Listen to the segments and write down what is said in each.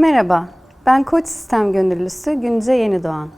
Merhaba, ben Koç Sistem Gönüllüsü Günce Yenidoğan.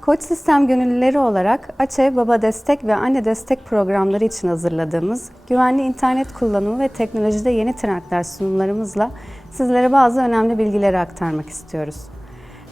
Koç Sistem Gönüllüleri olarak AÇE Baba Destek ve Anne Destek programları için hazırladığımız güvenli internet kullanımı ve teknolojide yeni trendler sunumlarımızla sizlere bazı önemli bilgileri aktarmak istiyoruz.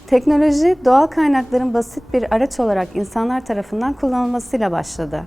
Teknoloji, doğal kaynakların basit bir araç olarak insanlar tarafından kullanılmasıyla başladı.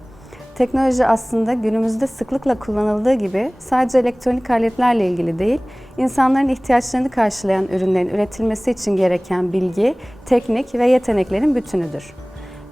Teknoloji aslında günümüzde sıklıkla kullanıldığı gibi sadece elektronik aletlerle ilgili değil, insanların ihtiyaçlarını karşılayan ürünlerin üretilmesi için gereken bilgi, teknik ve yeteneklerin bütünüdür.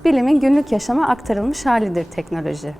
Bilimin günlük yaşama aktarılmış halidir teknoloji.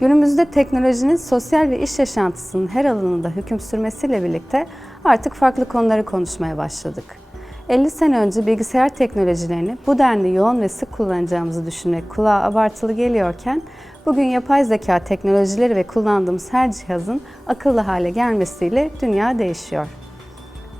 Günümüzde teknolojinin sosyal ve iş yaşantısının her alanında hüküm sürmesiyle birlikte artık farklı konuları konuşmaya başladık. 50 sene önce bilgisayar teknolojilerini bu denli yoğun ve sık kullanacağımızı düşünmek kulağa abartılı geliyorken, bugün yapay zeka teknolojileri ve kullandığımız her cihazın akıllı hale gelmesiyle dünya değişiyor.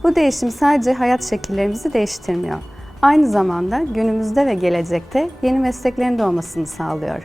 Bu değişim sadece hayat şekillerimizi değiştirmiyor. Aynı zamanda günümüzde ve gelecekte yeni mesleklerin doğmasını sağlıyor.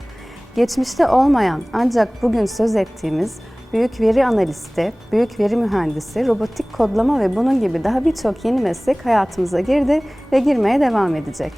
Geçmişte olmayan ancak bugün söz ettiğimiz büyük veri analisti, büyük veri mühendisi, robotik kodlama ve bunun gibi daha birçok yeni meslek hayatımıza girdi ve girmeye devam edecek.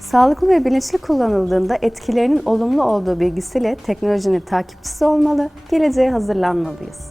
Sağlıklı ve bilinçli kullanıldığında etkilerinin olumlu olduğu bilgisiyle teknolojinin takipçisi olmalı, geleceğe hazırlanmalıyız.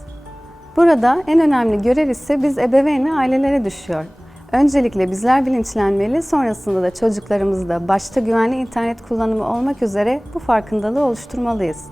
Burada en önemli görev ise biz ebeveyn ve ailelere düşüyor. Öncelikle bizler bilinçlenmeli, sonrasında da çocuklarımızda başta güvenli internet kullanımı olmak üzere bu farkındalığı oluşturmalıyız.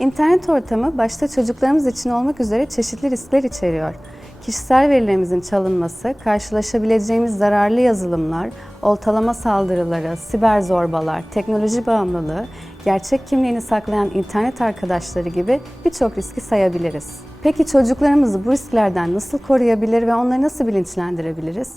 İnternet ortamı başta çocuklarımız için olmak üzere çeşitli riskler içeriyor. Kişisel verilerimizin çalınması, karşılaşabileceğimiz zararlı yazılımlar, oltalama saldırıları, siber zorbalar, teknoloji bağımlılığı, gerçek kimliğini saklayan internet arkadaşları gibi birçok riski sayabiliriz. Peki çocuklarımızı bu risklerden nasıl koruyabilir ve onları nasıl bilinçlendirebiliriz?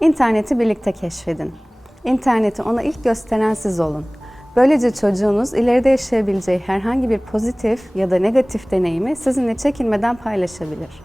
İnterneti birlikte keşfedin. İnterneti ona ilk gösteren siz olun. Böylece çocuğunuz ileride yaşayabileceği herhangi bir pozitif ya da negatif deneyimi sizinle çekinmeden paylaşabilir.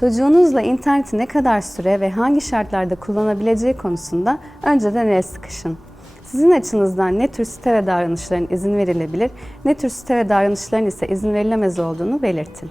Çocuğunuzla interneti ne kadar süre ve hangi şartlarda kullanabileceği konusunda önceden el sıkışın. Sizin açınızdan ne tür site ve davranışların izin verilebilir, ne tür site ve davranışların ise izin verilemez olduğunu belirtin.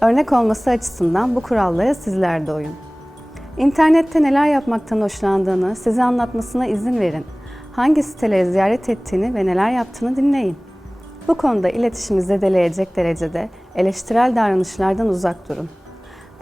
Örnek olması açısından bu kurallara sizler de uyun. İnternette neler yapmaktan hoşlandığını size anlatmasına izin verin. Hangi siteleri ziyaret ettiğini ve neler yaptığını dinleyin. Bu konuda iletişimi zedeleyecek derecede eleştirel davranışlardan uzak durun.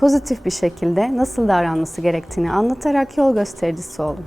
Pozitif bir şekilde nasıl davranması gerektiğini anlatarak yol göstericisi olun.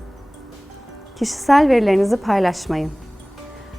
Kişisel verilerinizi paylaşmayın.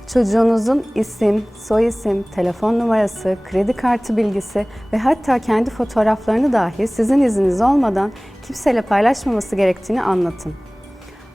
Çocuğunuzun isim, soyisim, telefon numarası, kredi kartı bilgisi ve hatta kendi fotoğraflarını dahi sizin izniniz olmadan kimseyle paylaşmaması gerektiğini anlatın.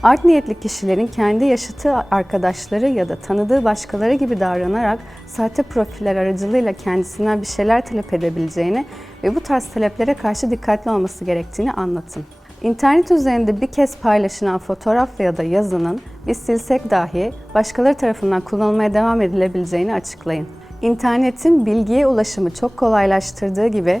Art niyetli kişilerin kendi yaşıtı arkadaşları ya da tanıdığı başkaları gibi davranarak sahte profiller aracılığıyla kendisinden bir şeyler talep edebileceğini ve bu tarz taleplere karşı dikkatli olması gerektiğini anlatın. İnternet üzerinde bir kez paylaşılan fotoğraf ya da yazının biz silsek dahi başkaları tarafından kullanılmaya devam edilebileceğini açıklayın. İnternetin bilgiye ulaşımı çok kolaylaştırdığı gibi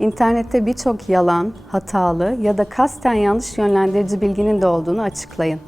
internette birçok yalan, hatalı ya da kasten yanlış yönlendirici bilginin de olduğunu açıklayın.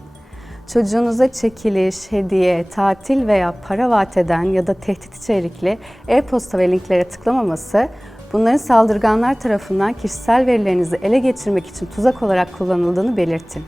Çocuğunuza çekiliş, hediye, tatil veya para vaat eden ya da tehdit içerikli e-posta ve linklere tıklamaması, bunların saldırganlar tarafından kişisel verilerinizi ele geçirmek için tuzak olarak kullanıldığını belirtin.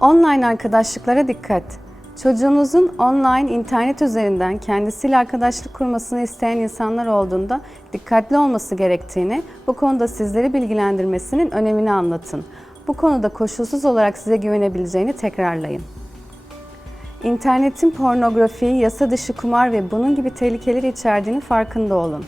Online arkadaşlıklara dikkat. Çocuğunuzun online internet üzerinden kendisiyle arkadaşlık kurmasını isteyen insanlar olduğunda dikkatli olması gerektiğini, bu konuda sizleri bilgilendirmesinin önemini anlatın. Bu konuda koşulsuz olarak size güvenebileceğini tekrarlayın. İnternetin pornografi, yasa dışı kumar ve bunun gibi tehlikeleri içerdiğini farkında olun.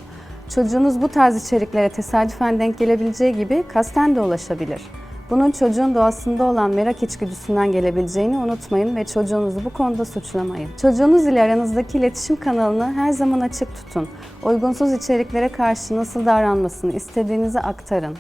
Çocuğunuz bu tarz içeriklere tesadüfen denk gelebileceği gibi kasten de ulaşabilir. Bunun çocuğun doğasında olan merak içgüdüsünden gelebileceğini unutmayın ve çocuğunuzu bu konuda suçlamayın. Çocuğunuz ile aranızdaki iletişim kanalını her zaman açık tutun. Uygunsuz içeriklere karşı nasıl davranmasını istediğinizi aktarın.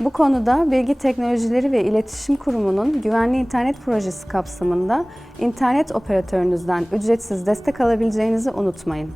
Bu konuda Bilgi Teknolojileri ve İletişim Kurumu'nun güvenli internet projesi kapsamında internet operatörünüzden ücretsiz destek alabileceğinizi unutmayın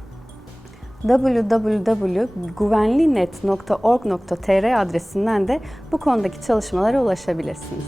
www.güvenlinet.org.tr adresinden de bu konudaki çalışmalara ulaşabilirsiniz.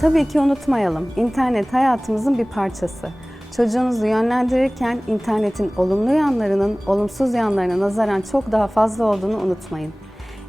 Tabii ki unutmayalım, internet hayatımızın bir parçası. Çocuğunuzu yönlendirirken internetin olumlu yanlarının olumsuz yanlarına nazaran çok daha fazla olduğunu unutmayın.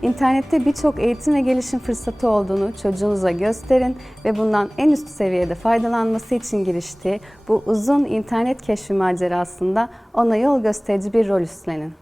İnternette birçok eğitim ve gelişim fırsatı olduğunu çocuğunuza gösterin ve bundan en üst seviyede faydalanması için giriştiği bu uzun internet keşfi macerasında ona yol gösterici bir rol üstlenin.